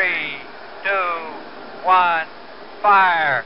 three, two, one, fire.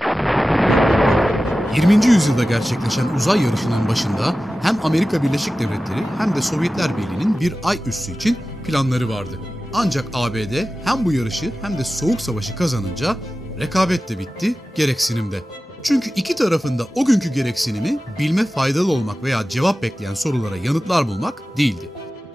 20. yüzyılda gerçekleşen uzay yarışının başında hem Amerika Birleşik Devletleri hem de Sovyetler Birliği'nin bir ay üssü için planları vardı. Ancak ABD hem bu yarışı hem de Soğuk Savaşı kazanınca rekabet de bitti, gereksinim de. Çünkü iki tarafında o günkü gereksinimi bilme faydalı olmak veya cevap bekleyen sorulara yanıtlar bulmak değildi.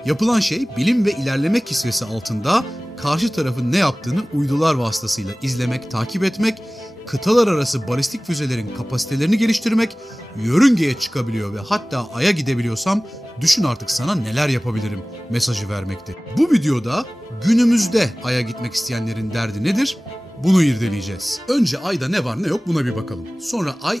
Yapılan şey bilim ve ilerleme kisvesi altında karşı tarafın ne yaptığını uydular vasıtasıyla izlemek, takip etmek, kıtalar arası balistik füzelerin kapasitelerini geliştirmek, yörüngeye çıkabiliyor ve hatta aya gidebiliyorsam düşün artık sana neler yapabilirim mesajı vermekti. Bu videoda günümüzde aya gitmek isteyenlerin derdi nedir? Bunu irdeleyeceğiz. Önce ayda ne var ne yok buna bir bakalım. Sonra ay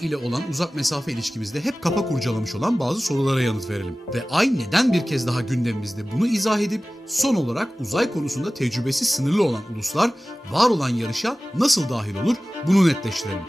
ile olan uzak mesafe ilişkimizde hep kafa kurcalamış olan bazı sorulara yanıt verelim. Ve ay neden bir kez daha gündemimizde bunu izah edip son olarak uzay konusunda tecrübesi sınırlı olan uluslar var olan yarışa nasıl dahil olur bunu netleştirelim.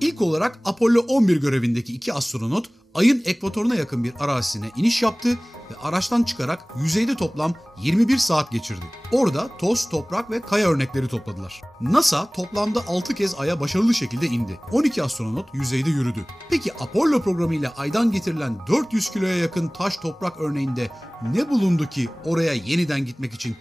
İlk olarak Apollo 11 görevindeki iki astronot ayın ekvatoruna yakın bir arazisine iniş yaptı ve araçtan çıkarak yüzeyde toplam 21 saat geçirdi. Orada toz, toprak ve kaya örnekleri topladılar. NASA toplamda 6 kez aya başarılı şekilde indi. 12 astronot yüzeyde yürüdü. Peki Apollo programı ile aydan getirilen 400 kiloya yakın taş toprak örneğinde ne bulundu ki oraya yeniden gitmek için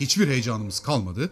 hiçbir heyecanımız kalmadı?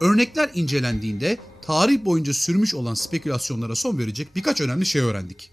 Örnekler incelendiğinde tarih boyunca sürmüş olan spekülasyonlara son verecek birkaç önemli şey öğrendik.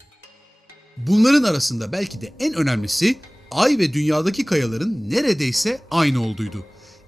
Bunların arasında belki de en önemlisi Ay ve dünyadaki kayaların neredeyse aynı olduğuydu.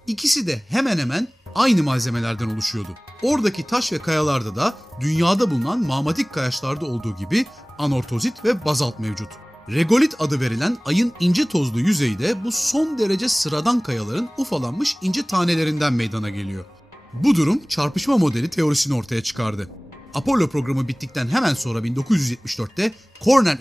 İkisi de hemen hemen aynı malzemelerden oluşuyordu. Oradaki taş ve kayalarda da dünyada bulunan mağmatik kayaçlarda olduğu gibi anortozit ve bazalt mevcut. Regolit adı verilen ayın ince tozlu yüzeyi de bu son derece sıradan kayaların ufalanmış ince tanelerinden meydana geliyor. Bu durum çarpışma modeli teorisini ortaya çıkardı. Apollo programı bittikten hemen sonra 1974'te Cornell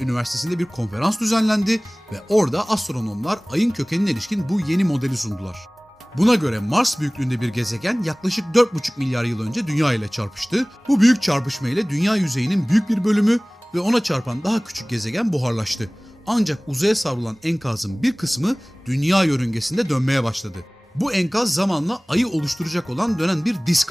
Üniversitesi'nde bir konferans düzenlendi ve orada astronomlar ayın kökenine ilişkin bu yeni modeli sundular. Buna göre Mars büyüklüğünde bir gezegen yaklaşık 4,5 milyar yıl önce Dünya ile çarpıştı. Bu büyük çarpışma ile Dünya yüzeyinin büyük bir bölümü ve ona çarpan daha küçük gezegen buharlaştı. Ancak uzaya savrulan enkazın bir kısmı Dünya yörüngesinde dönmeye başladı. Bu enkaz zamanla ayı oluşturacak olan dönen bir disk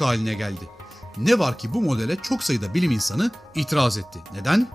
haline geldi. Ne var ki bu modele çok sayıda bilim insanı itiraz etti. Neden?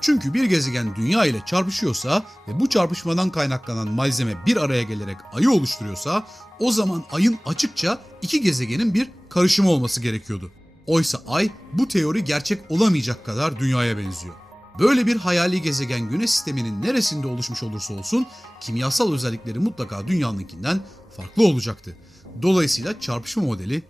Çünkü bir gezegen dünya ile çarpışıyorsa ve bu çarpışmadan kaynaklanan malzeme bir araya gelerek ayı oluşturuyorsa o zaman ayın açıkça iki gezegenin bir karışımı olması gerekiyordu. Oysa ay bu teori gerçek olamayacak kadar dünyaya benziyor. Böyle bir hayali gezegen güneş sisteminin neresinde oluşmuş olursa olsun kimyasal özellikleri mutlaka dünyanınkinden farklı olacaktı. Dolayısıyla çarpışma modeli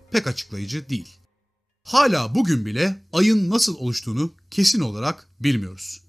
pek açıklayıcı değil. Hala bugün bile ayın nasıl oluştuğunu kesin olarak bilmiyoruz.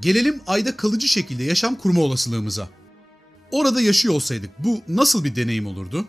Gelelim ayda kalıcı şekilde yaşam kurma olasılığımıza. Orada yaşıyor olsaydık bu nasıl bir deneyim olurdu?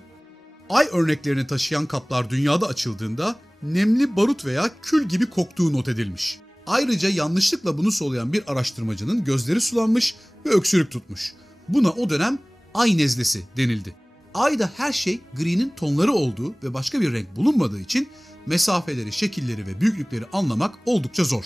Ay örneklerini taşıyan kaplar dünyada açıldığında nemli barut veya kül gibi koktuğu not edilmiş. Ayrıca yanlışlıkla bunu soluyan bir araştırmacının gözleri sulanmış ve öksürük tutmuş. Buna o dönem ay nezlesi denildi. Ayda her şey gri'nin tonları olduğu ve başka bir renk bulunmadığı için mesafeleri, şekilleri ve büyüklükleri anlamak oldukça zor.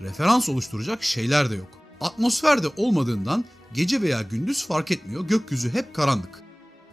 Referans oluşturacak şeyler de yok. Atmosfer de olmadığından gece veya gündüz fark etmiyor, gökyüzü hep karanlık.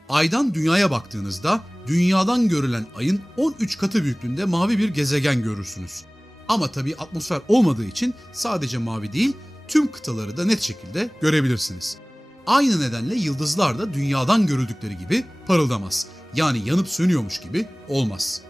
Aydan dünyaya baktığınızda dünyadan görülen ayın 13 katı büyüklüğünde mavi bir gezegen görürsünüz. Ama tabii atmosfer olmadığı için sadece mavi değil tüm kıtaları da net şekilde görebilirsiniz. Aynı nedenle yıldızlar da dünyadan görüldükleri gibi parıldamaz. Yani yanıp sönüyormuş gibi olmaz.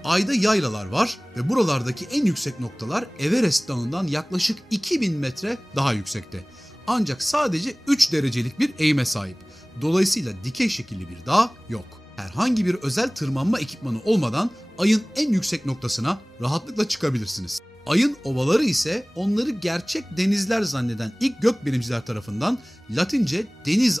Ayda yaylalar var ve buralardaki en yüksek noktalar Everest Dağı'ndan yaklaşık 2000 metre daha yüksekte. Ancak sadece 3 derecelik bir eğime sahip. Dolayısıyla dikey şekilli bir dağ yok. Herhangi bir özel tırmanma ekipmanı olmadan ayın en yüksek noktasına rahatlıkla çıkabilirsiniz. Ayın ovaları ise onları gerçek denizler zanneden ilk gökbilimciler tarafından Latince deniz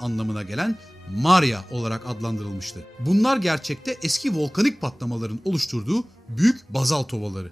anlamına gelen Maria olarak adlandırılmıştı. Bunlar gerçekte eski volkanik patlamaların oluşturduğu büyük bazalt ovaları.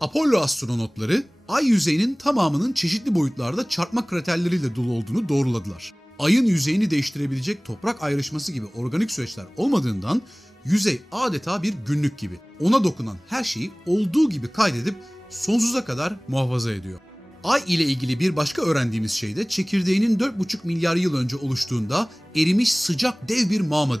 Apollo astronotları ay yüzeyinin tamamının çeşitli boyutlarda çarpma kraterleriyle dolu olduğunu doğruladılar. Ayın yüzeyini değiştirebilecek toprak ayrışması gibi organik süreçler olmadığından yüzey adeta bir günlük gibi. Ona dokunan her şeyi olduğu gibi kaydedip sonsuza kadar muhafaza ediyor. Ay ile ilgili bir başka öğrendiğimiz şey de çekirdeğinin 4,5 milyar yıl önce oluştuğunda erimiş sıcak dev bir mağma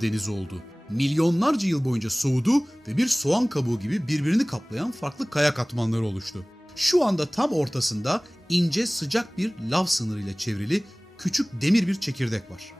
denizi oldu. milyonlarca yıl boyunca soğudu ve bir soğan kabuğu gibi birbirini kaplayan farklı kaya katmanları oluştu. Şu anda tam ortasında ince sıcak bir lav sınırıyla çevrili küçük demir bir çekirdek var.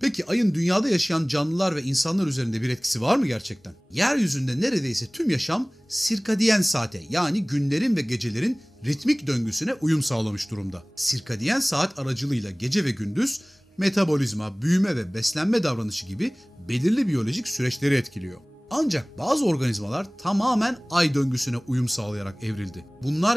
Peki ayın dünyada yaşayan canlılar ve insanlar üzerinde bir etkisi var mı gerçekten? Yeryüzünde neredeyse tüm yaşam sirkadiyen saate yani günlerin ve gecelerin ritmik döngüsüne uyum sağlamış durumda. Sirkadiyen saat aracılığıyla gece ve gündüz metabolizma, büyüme ve beslenme davranışı gibi belirli biyolojik süreçleri etkiliyor. Ancak bazı organizmalar tamamen ay döngüsüne uyum sağlayarak evrildi. Bunlar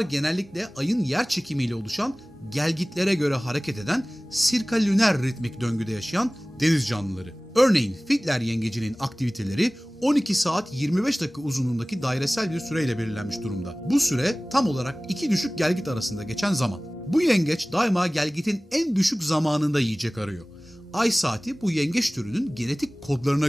genellikle ayın yer çekimiyle oluşan gelgitlere göre hareket eden sirkalüner ritmik döngüde yaşayan deniz canlıları. Örneğin Fitler yengecinin aktiviteleri 12 saat 25 dakika uzunluğundaki dairesel bir süreyle belirlenmiş durumda. Bu süre tam olarak iki düşük gelgit arasında geçen zaman. Bu yengeç daima gelgitin en düşük zamanında yiyecek arıyor. Ay saati bu yengeç türünün genetik kodlarına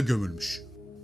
gömülmüş.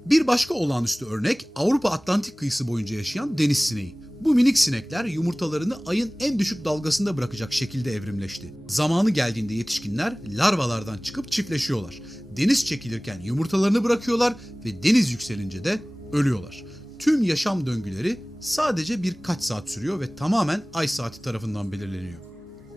Bir başka olağanüstü örnek Avrupa Atlantik kıyısı boyunca yaşayan deniz sineği. Bu minik sinekler yumurtalarını ayın en düşük dalgasında bırakacak şekilde evrimleşti. Zamanı geldiğinde yetişkinler larvalardan çıkıp çiftleşiyorlar. Deniz çekilirken yumurtalarını bırakıyorlar ve deniz yükselince de ölüyorlar. Tüm yaşam döngüleri sadece birkaç saat sürüyor ve tamamen ay saati tarafından belirleniyor.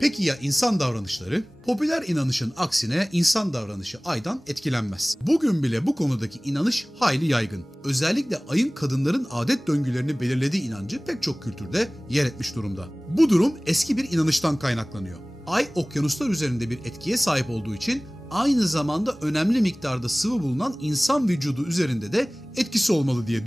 Peki ya insan davranışları? Popüler inanışın aksine insan davranışı aydan etkilenmez. Bugün bile bu konudaki inanış hayli yaygın. Özellikle ayın kadınların adet döngülerini belirlediği inancı pek çok kültürde yer etmiş durumda. Bu durum eski bir inanıştan kaynaklanıyor. Ay okyanuslar üzerinde bir etkiye sahip olduğu için aynı zamanda önemli miktarda sıvı bulunan insan vücudu üzerinde de etkisi olmalı diye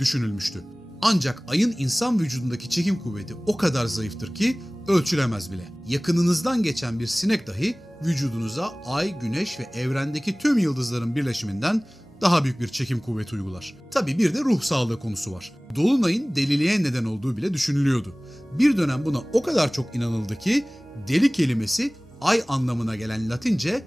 düşünülmüştü. Ancak ayın insan vücudundaki çekim kuvveti o kadar zayıftır ki ölçülemez bile. Yakınınızdan geçen bir sinek dahi vücudunuza ay, güneş ve evrendeki tüm yıldızların birleşiminden daha büyük bir çekim kuvveti uygular. Tabi bir de ruh sağlığı konusu var. Dolunay'ın deliliğe neden olduğu bile düşünülüyordu. Bir dönem buna o kadar çok inanıldı ki deli kelimesi ay anlamına gelen Latince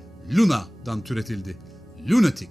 luna'dan türetildi. Lunatic.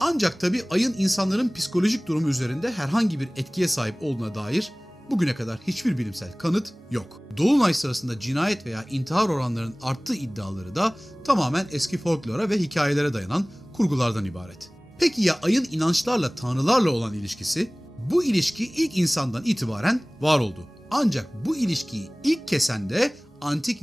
Ancak tabi ayın insanların psikolojik durumu üzerinde herhangi bir etkiye sahip olduğuna dair bugüne kadar hiçbir bilimsel kanıt yok. Dolunay sırasında cinayet veya intihar oranlarının arttığı iddiaları da tamamen eski folklora ve hikayelere dayanan kurgulardan ibaret. Peki ya ayın inançlarla, tanrılarla olan ilişkisi? Bu ilişki ilk insandan itibaren var oldu. Ancak bu ilişkiyi ilk kesen de antik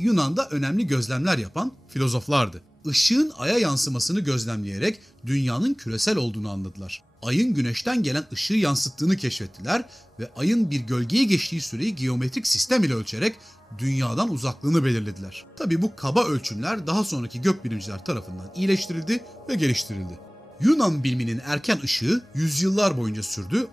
Yunan'da önemli gözlemler yapan filozoflardı. Işığın aya yansımasını gözlemleyerek dünyanın küresel olduğunu anladılar. Ayın güneşten gelen ışığı yansıttığını keşfettiler ve ayın bir gölgeye geçtiği süreyi geometrik sistem ile ölçerek dünyadan uzaklığını belirlediler. Tabi bu kaba ölçümler daha sonraki gökbilimciler tarafından iyileştirildi ve geliştirildi. Yunan biliminin erken ışığı yüzyıllar boyunca sürdü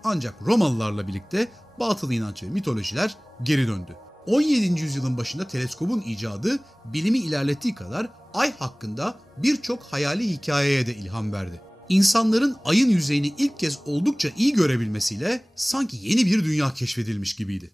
ancak Romalılarla birlikte batıl inanç ve mitolojiler geri döndü. 17. yüzyılın başında teleskobun icadı bilimi ilerlettiği kadar ay hakkında birçok hayali hikayeye de ilham verdi. İnsanların ayın yüzeyini ilk kez oldukça iyi görebilmesiyle sanki yeni bir dünya keşfedilmiş gibiydi.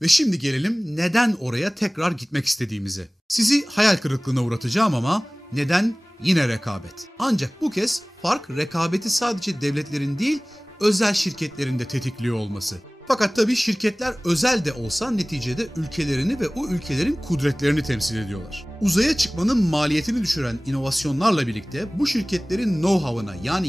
Ve şimdi gelelim neden oraya tekrar gitmek istediğimize. Sizi hayal kırıklığına uğratacağım ama neden yine rekabet. Ancak bu kez fark rekabeti sadece devletlerin değil özel şirketlerin de tetikliyor olması. Fakat tabii şirketler özel de olsa neticede ülkelerini ve o ülkelerin kudretlerini temsil ediyorlar. Uzaya çıkmanın maliyetini düşüren inovasyonlarla birlikte bu şirketlerin know-how'ına yani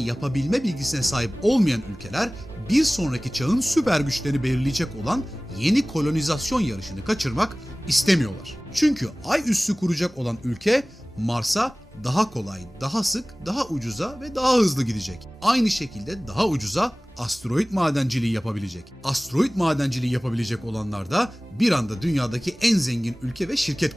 yapabilme bilgisine sahip olmayan ülkeler bir sonraki çağın süper güçlerini belirleyecek olan yeni kolonizasyon yarışını kaçırmak istemiyorlar. Çünkü ay üssü kuracak olan ülke Mars'a daha kolay, daha sık, daha ucuza ve daha hızlı gidecek. Aynı şekilde daha ucuza asteroid madenciliği yapabilecek. Asteroid madenciliği yapabilecek olanlar da bir anda dünyadaki en zengin ülke ve şirket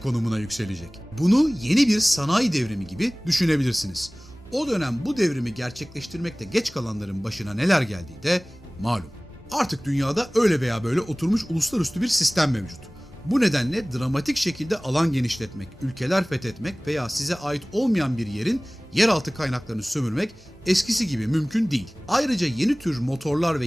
konumuna yükselecek. Bunu yeni bir sanayi devrimi gibi düşünebilirsiniz. O dönem bu devrimi gerçekleştirmekte geç kalanların başına neler geldiği de malum. Artık dünyada öyle veya böyle oturmuş uluslararası bir sistem mevcut. Bu nedenle dramatik şekilde alan genişletmek, ülkeler fethetmek veya size ait olmayan bir yerin yeraltı kaynaklarını sömürmek eskisi gibi mümkün değil. Ayrıca yeni tür motorlar ve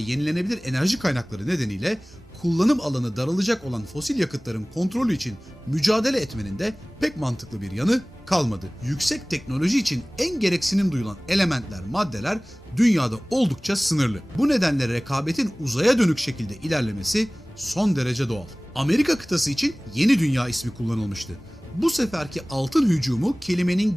yenilenebilir enerji kaynakları nedeniyle kullanım alanı daralacak olan fosil yakıtların kontrolü için mücadele etmenin de pek mantıklı bir yanı kalmadı. Yüksek teknoloji için en gereksinim duyulan elementler, maddeler dünyada oldukça sınırlı. Bu nedenle rekabetin uzaya dönük şekilde ilerlemesi son derece doğal. Amerika kıtası için Yeni Dünya ismi kullanılmıştı. Bu seferki altın hücumu kelimenin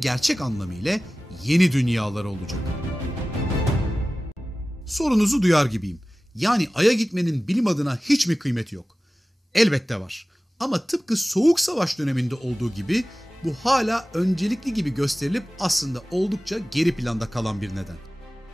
gerçek anlamıyla yeni dünyalar olacak. Sorunuzu duyar gibiyim. Yani Ay'a gitmenin bilim adına hiç mi kıymeti yok? Elbette var. Ama tıpkı Soğuk Savaş döneminde olduğu gibi bu hala öncelikli gibi gösterilip aslında oldukça geri planda kalan bir neden.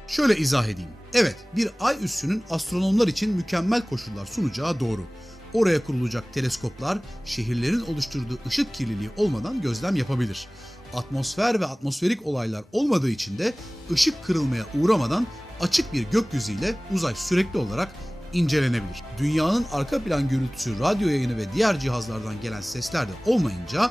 Şöyle izah edeyim. Evet, bir ay üssünün astronomlar için mükemmel koşullar sunacağı doğru. Oraya kurulacak teleskoplar şehirlerin oluşturduğu ışık kirliliği olmadan gözlem yapabilir. Atmosfer ve atmosferik olaylar olmadığı için de ışık kırılmaya uğramadan açık bir gökyüzüyle uzay sürekli olarak incelenebilir. Dünyanın arka plan gürültüsü, radyo yayını ve diğer cihazlardan gelen sesler de olmayınca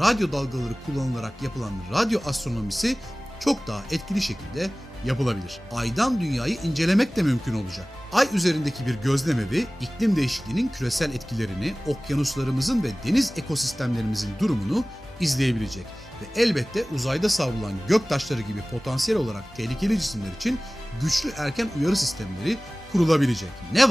radyo dalgaları kullanılarak yapılan radyo astronomisi çok daha etkili şekilde yapılabilir. Aydan dünyayı incelemek de mümkün olacak. Ay üzerindeki bir gözlemevi iklim değişikliğinin küresel etkilerini, okyanuslarımızın ve deniz ekosistemlerimizin durumunu izleyebilecek ve elbette uzayda savrulan gök taşları gibi potansiyel olarak tehlikeli cisimler için güçlü erken uyarı sistemleri kurulabilecek. Ne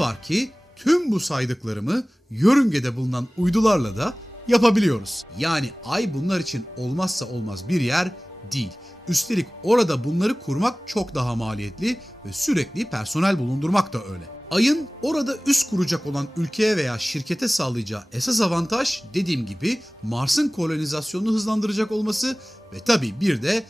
var ki tüm bu saydıklarımı yörüngede bulunan uydularla da yapabiliyoruz. Yani ay bunlar için olmazsa olmaz bir yer değil. Üstelik orada bunları kurmak çok daha maliyetli ve sürekli personel bulundurmak da öyle. Ayın orada üs kuracak olan ülkeye veya şirkete sağlayacağı esas avantaj dediğim gibi Mars'ın kolonizasyonunu hızlandıracak olması ve tabii bir de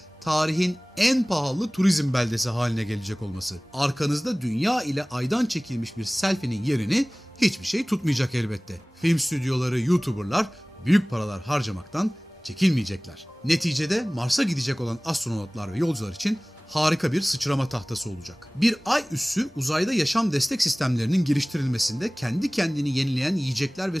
tarihin en pahalı turizm beldesi haline gelecek olması. Arkanızda dünya ile aydan çekilmiş bir selfie'nin yerini hiçbir şey tutmayacak elbette. Film stüdyoları, YouTuber'lar büyük paralar harcamaktan çekilmeyecekler. Neticede Mars'a gidecek olan astronotlar ve yolcular için harika bir sıçrama tahtası olacak. Bir ay üssü uzayda yaşam destek sistemlerinin geliştirilmesinde kendi kendini yenileyen yiyecekler ve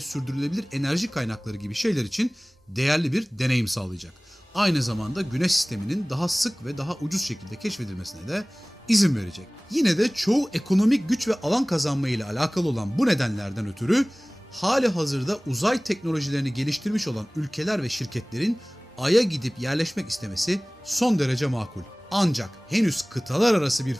sürdürülebilir enerji kaynakları gibi şeyler için değerli bir deneyim sağlayacak. Aynı zamanda güneş sisteminin daha sık ve daha ucuz şekilde keşfedilmesine de izin verecek. Yine de çoğu ekonomik güç ve alan kazanma ile alakalı olan bu nedenlerden ötürü hali hazırda uzay teknolojilerini geliştirmiş olan ülkeler ve şirketlerin Ay'a gidip yerleşmek istemesi son derece makul. Ancak henüz kıtalar arası bir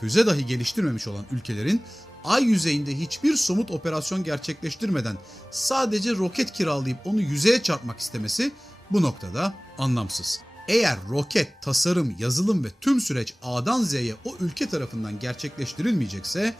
füze dahi geliştirmemiş olan ülkelerin ay yüzeyinde hiçbir somut operasyon gerçekleştirmeden sadece roket kiralayıp onu yüzeye çarpmak istemesi bu noktada anlamsız. Eğer roket, tasarım, yazılım ve tüm süreç A'dan Z'ye o ülke tarafından gerçekleştirilmeyecekse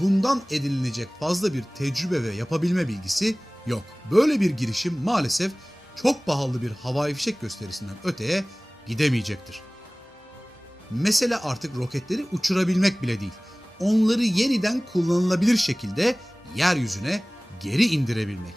bundan edinilecek fazla bir tecrübe ve yapabilme bilgisi yok. Böyle bir girişim maalesef çok pahalı bir havai fişek gösterisinden öteye gidemeyecektir. Mesele artık roketleri uçurabilmek bile değil. Onları yeniden kullanılabilir şekilde yeryüzüne geri indirebilmek.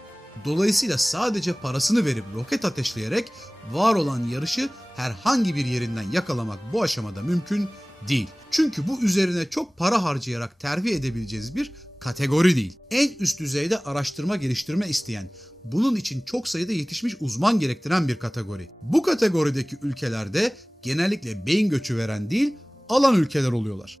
Dolayısıyla sadece parasını verip roket ateşleyerek var olan yarışı herhangi bir yerinden yakalamak bu aşamada mümkün değil. Çünkü bu üzerine çok para harcayarak terfi edebileceğiniz bir kategori değil. En üst düzeyde araştırma geliştirme isteyen, bunun için çok sayıda yetişmiş uzman gerektiren bir kategori. Bu kategorideki ülkelerde genellikle beyin göçü veren değil, alan ülkeler oluyorlar.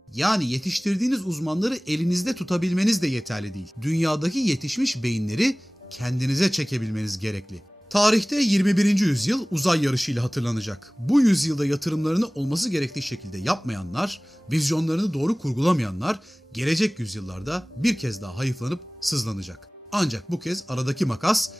Yani yetiştirdiğiniz uzmanları elinizde tutabilmeniz de yeterli değil. Dünyadaki yetişmiş beyinleri kendinize çekebilmeniz gerekli. Tarihte 21. yüzyıl uzay yarışıyla hatırlanacak. Bu yüzyılda yatırımlarını olması gerektiği şekilde yapmayanlar, vizyonlarını doğru kurgulamayanlar gelecek yüzyıllarda bir kez daha hayıflanıp sızlanacak. Ancak bu kez aradaki makas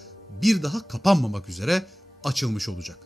bir daha kapanmamak üzere açılmış olacak.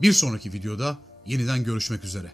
Bir sonraki videoda yeniden görüşmek üzere.